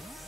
Yeah.